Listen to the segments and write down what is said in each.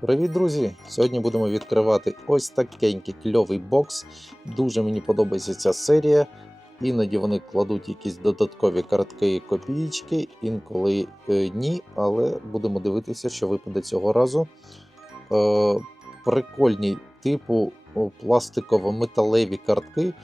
Привіт, друзі! Сьогодні будемо відкривати ось такенький кльовий бокс. Дуже мені подобається ця серія. Іноді вони кладуть якісь додаткові картки і копієчки, інколи е, ні, але будемо дивитися, що випаде цього разу. Е, прикольні, типу пластиково-металеві картки.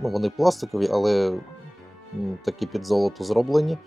Ну, вони пластикові, але такі під золото зроблені.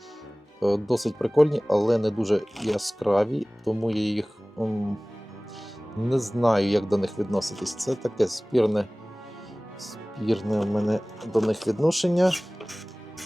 Е, досить прикольні, але не дуже яскраві, тому я їх м, не знаю, як до них відноситись. Це таке спірне, спірне у мене до них відношення.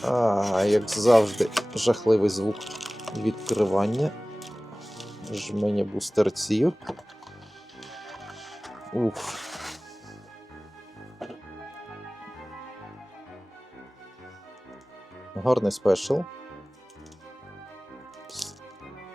А, як завжди, жахливий звук відкривання. Жмення бустерців. Уф. Гарний спешл.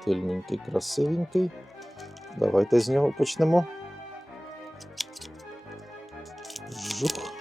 Стильненький, красивенький. Давайте з нього почнемо. Жух.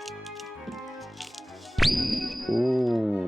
у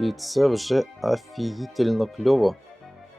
І це вже офігітельно кльово.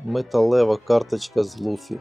Металева карточка з Луфі.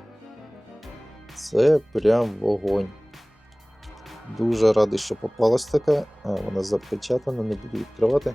Це прям вогонь. Дуже радий, що попалась така. А, вона запечатана, не буду відкривати.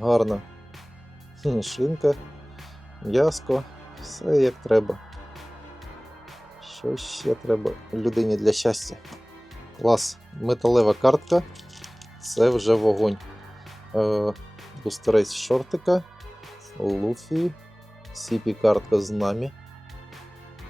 Гарна. Хм, Шинка, м'яско, все як треба. Що ще треба людині для щастя? Клас. Металева картка. Це вже вогонь. Е, Бустерець шортика. Луфі. Сіпі картка з нами.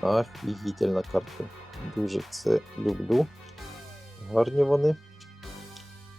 Офігітельна картка. Дуже це люблю. Гарні вони.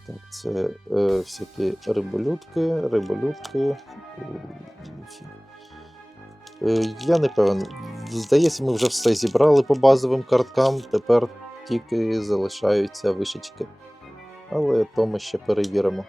Так, це е, всякі риболюдки, риболюдки. Е. Е, Я не певен. Здається, ми вже все зібрали по базовим карткам. Тепер тільки залишаються вишечки. Але то ми ще перевіримо.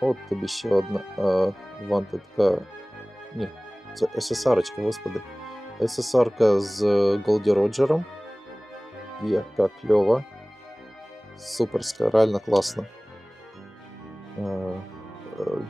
От тобі ще одна а, вантедка. Ні, це СССР-очка, господи. СССР-ка з Голді Роджером. Яка кльова. Суперська, реально класна. Е, е,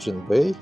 Джинбей.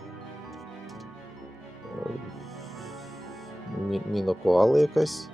Мі- Мінокоала якась.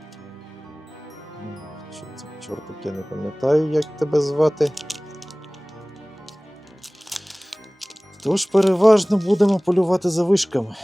Чортик, я не пам'ятаю, як тебе звати. Тож переважно будемо полювати за вишками.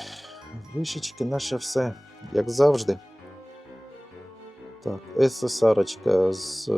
Вишечки наше все, як завжди. Так, СССРочка з.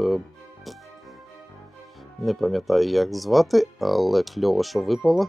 Не пам'ятаю, як звати, але кльово, що випало.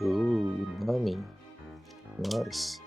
Ууу, намі. Найс.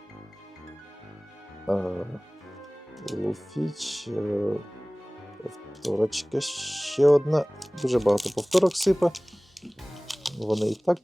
А, Луфіч. е, Повторочка ще одна. Дуже багато повторок сипа. Вони і так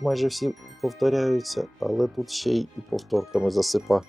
майже всі повторяються, але тут ще й повторками засипа.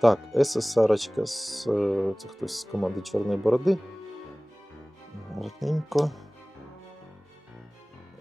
Так, СССРочка з е, це хтось з команди Чорної Бороди. Гарненько.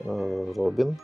Е, Робін.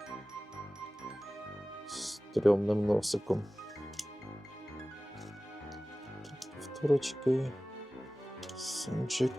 З трьомним носиком. Повторочки. Синчик.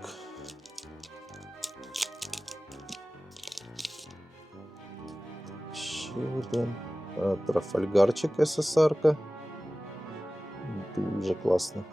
Ще один. Е, Трафальгарчик СССР. Дуже класно.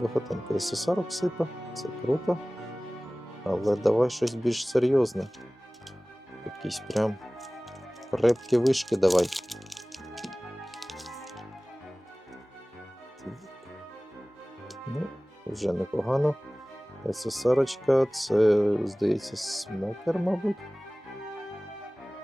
Багатенько СССР сипа, це круто. Але давай щось більш серйозне. Якісь прям крепкі вишки давай. Вже непогано. СССРочка, це, здається, смокер, мабуть.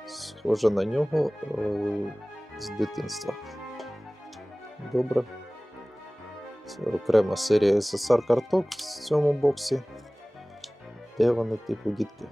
Схоже на нього е, з дитинства. Добре. Це окрема серія СССР карток в цьому боксі. Де вони, типу, дітки?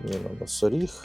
Ніна носоріг.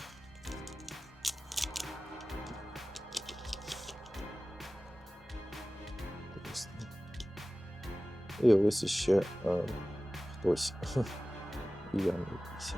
І ось іще е, хтось. Ян якийсь.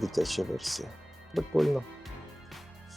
Дитяча версія. Прикольно.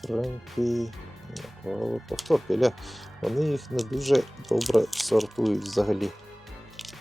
Френкі. Повторки. Вони їх не дуже добре сортують взагалі.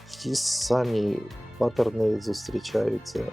Ті самі паттерни зустрічаються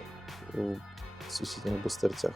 у сусідніх бустерцях.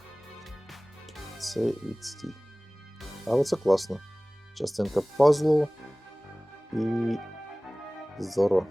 Це і. Але це класно. частинка пазлу і Зоро.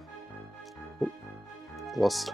Клас.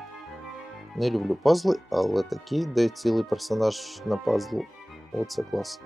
Не люблю пазли, але такі, де цілий персонаж на пазлу. Оце клас.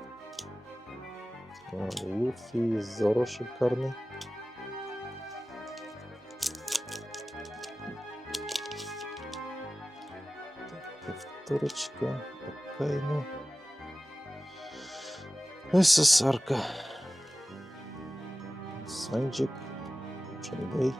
Луфі, Зоро шикарний. Повторочка. Окей, ну. СССРка. Санджик. Ченбей.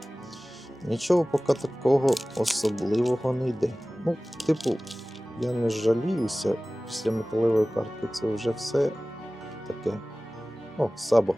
Нічого поки такого особливого не йде. Ну, типу, я не жаліюся після металевої картки. Це вже все таке. О, сабо.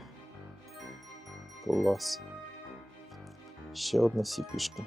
Клас. Ще одна сіпішка.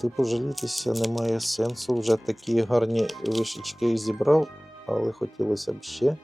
Типу, жалітися немає сенсу. Вже такі гарні вишечки зібрав, але хотілося б ще.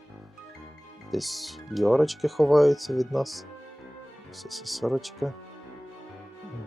Десь юарочки ховаються від нас. СССРочка.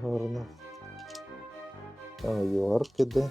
Гарно. А юарки де?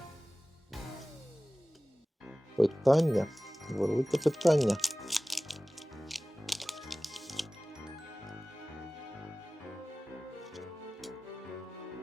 Питання. Велике питання.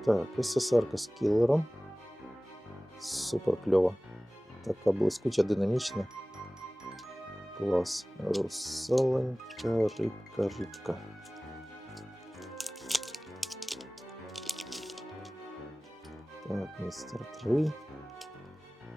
Так, СССРка з кілером. Супер кльова. Така блискуча, динамічна. Клас. Русаленька, рибка, рибка. Так, містер 3.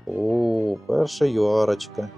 О, перша юарочка.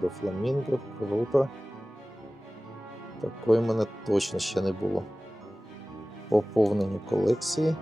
До фламінго. Круто. Такої мене точно ще не було. Поповнення колекції.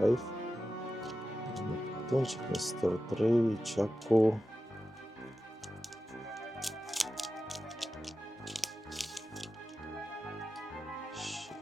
Кайф. Нептунчик, містер 3, Чаку.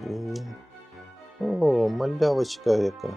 Ще. О, малявочка яка.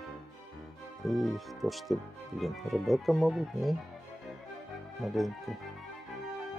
І хто ж ти, блін, Ребека, мабуть, ні? Маленька.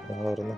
Гарна.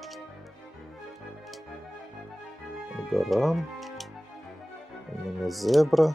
Горам. У мене зебра.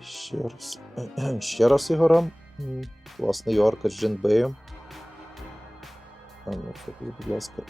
Ще раз. Ще раз Ігорам. Класний юарка з Джинбеєм. А ну, будь ласка.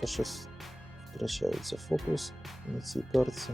Та щось втрачається фокус на цій карті.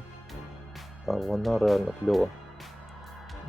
А вона реально кльова.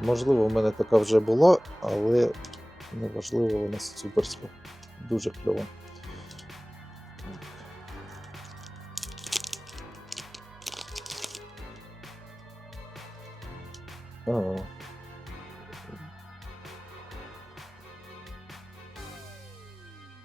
Можливо, в мене така вже була, але неважливо, вона суперська. Дуже кльова. А.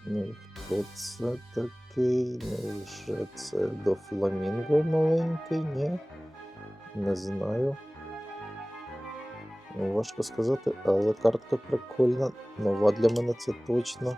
Ну, хто це такий? Невже це до фламінго маленький? Ні? Не знаю. Ну, Важко сказати, але картка прикольна. Нова для мене це точно.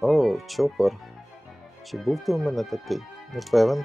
О, чопер. Чи був ти у мене такий? Не певен.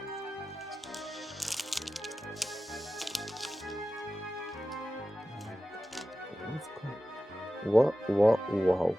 Ва, ва, вау.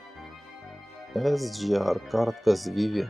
SGR, картка з Віві.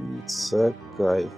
І це кайф.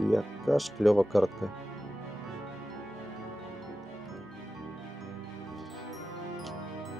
Яка ж кльова картка.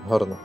Гарно.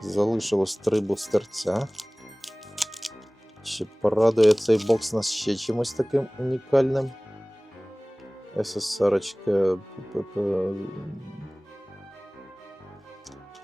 Залишилось три бустерця. Чи порадує цей бокс нас ще чимось таким унікальним? СССРочка.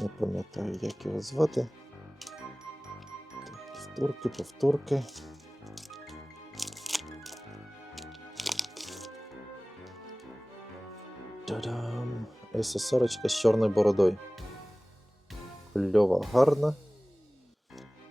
Не пам'ятаю, як його звати. Так, повторки, повторки. Та-дам! СССРочка з чорною бородою. Кльова, гарна.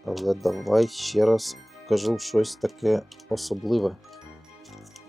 Але давай ще раз кажу щось таке особливе.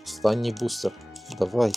Останній бустер. Давай.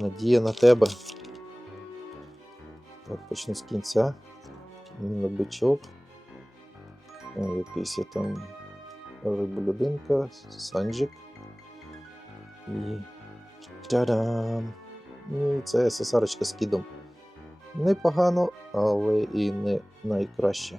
Надія на тебе. Так, почну з кінця. Нобичок. О, якийсь є там риболюдинка, санджик. І. Та-дам! І це СССРочка з кідом. Непогано, але і не найкраще,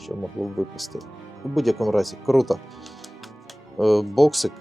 що могло б випустити. У будь-якому разі, круто. Е, Боксик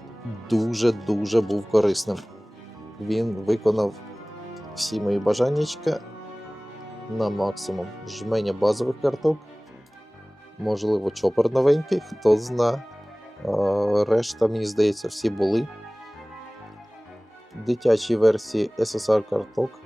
дуже-дуже був корисним. Він виконав всі мої бажаннячка на максимум. Жменя базових карток. Можливо, чопер новенький, хто зна. Решта, мені здається, всі були. Дитячі версії SSR карток.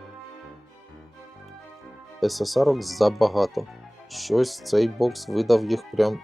SSR забагато. Щось цей бокс видав їх прям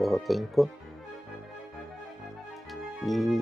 багатенько. І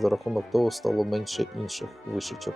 за рахунок того стало менше інших вишичок.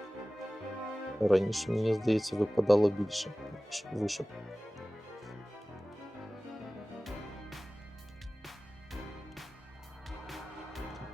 Раніше, мені здається, випадало більше виш- вишок.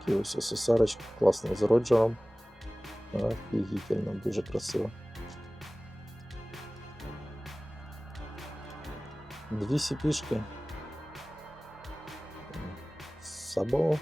Такі ось СССРочки, класно з Роджером. Офігітельно, дуже красиво. Дві сіпішки. Сабо.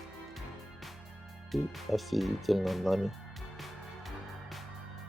І офігітельно нами.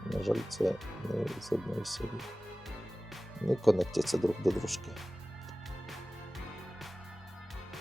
На жаль, це не з одної серії. Не конектяться друг до дружки.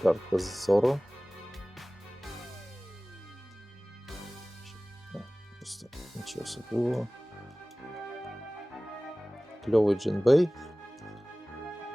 Карта з Зоро. Е, Просто нічого особливого. Кльовий джинбей.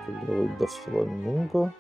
Кльовий дофламінго.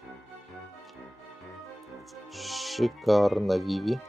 Шикарна Віві.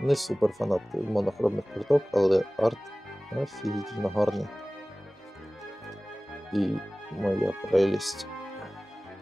Не супер фанат монохромних карток, але арт офігітельно гарний. І моя прелість.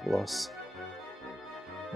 Клас.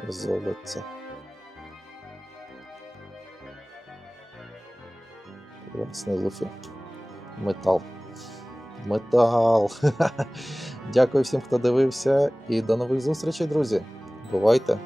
Золоце. Класний луфі. Метал. Метал. Дякую всім, хто дивився, і до нових зустрічей, друзі. Бувайте!